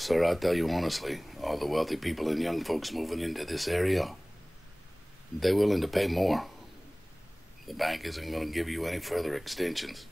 sir, I'll tell you honestly, all the wealthy people and young folks moving into this area, they're willing to pay more. The bank isn't going to give you any further extensions.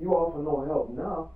You offer no help now,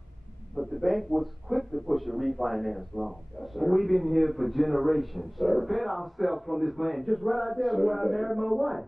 but the bank was quick to push a refinance loan. Yes, sir. We've been here for generations. Sir. Defend ourselves from this land. Just right out there Sir, where I married my wife.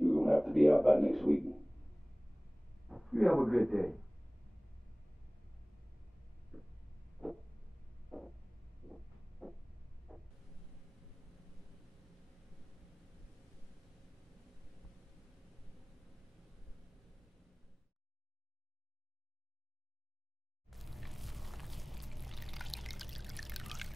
You're gonna have to be out by next week. You have a good day.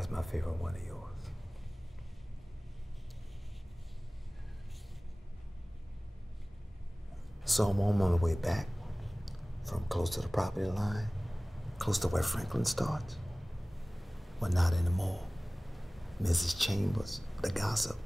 That's my favorite one of yours. So I'm on my way back from close to the property line, close to where Franklin starts. Well, not anymore. Mrs. Chambers, the gossip,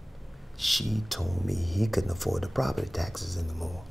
she told me he couldn't afford the property taxes anymore.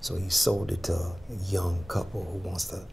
So he sold it to a young couple who wants the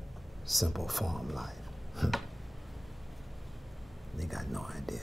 simple farm life. They got no idea.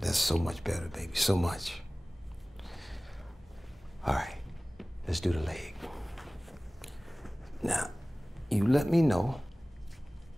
That's so much better, baby. So much. All right, let's do the leg. Now, you let me know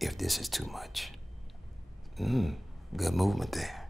if this is too much. Mmm, good movement there.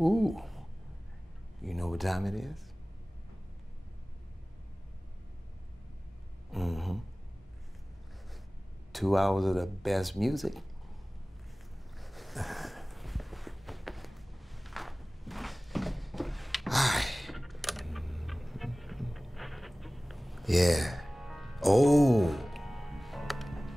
Ooh, you know what time it is? Two hours of the best music. Yeah. Oh.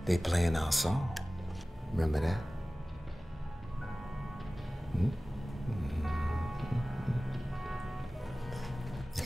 They playing our song. Remember that?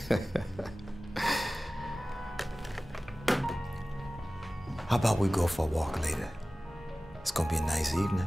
Hmm? How about we go for a walk later? It's gonna be a nice evening.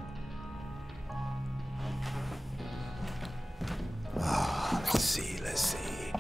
Ah, let's see, let's see.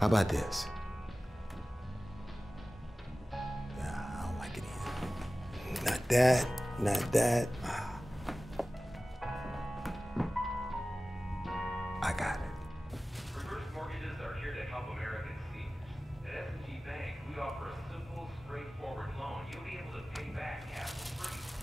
How about this? Yeah, I don't like it either. Not that, not that.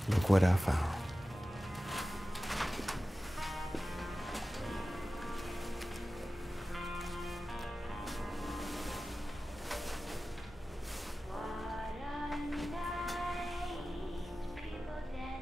Look what I found.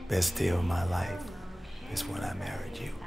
Best day of my life is when I married you.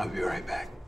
I'll be right back.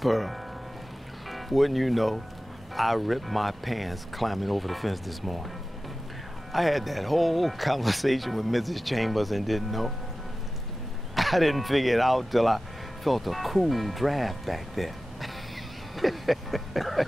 Pearl, wouldn't you know, I ripped my pants climbing over the fence this morning. I had that whole conversation with Mrs. Chambers and didn't know. I didn't figure it out till I felt a cool draft back there.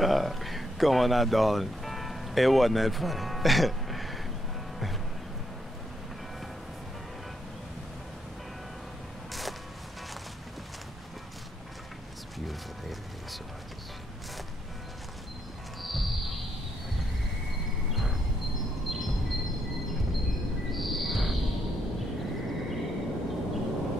uh, come on now, darling. It wasn't that funny.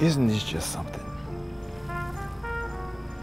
Isn't this just something?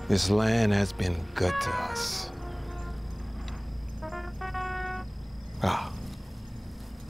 This land has been good to us. Ah,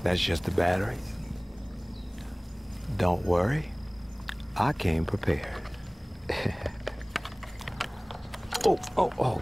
that's just the batteries. Don't worry, I came prepared. oh, oh, oh.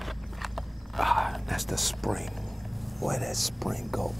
Ah, that's the spring. Where'd that spring go?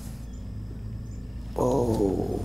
Oh.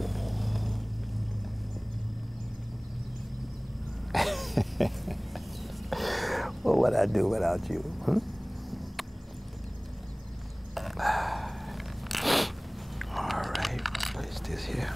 I do without you? Huh? All right, place this here.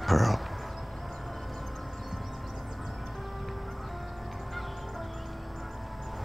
Pearl.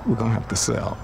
We're gonna have to sell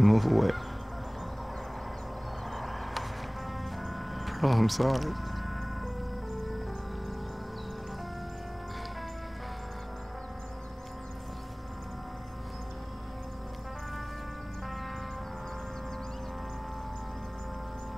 and move away. Pearl, I'm sorry.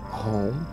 Home.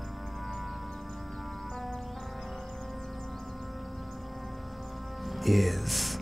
Is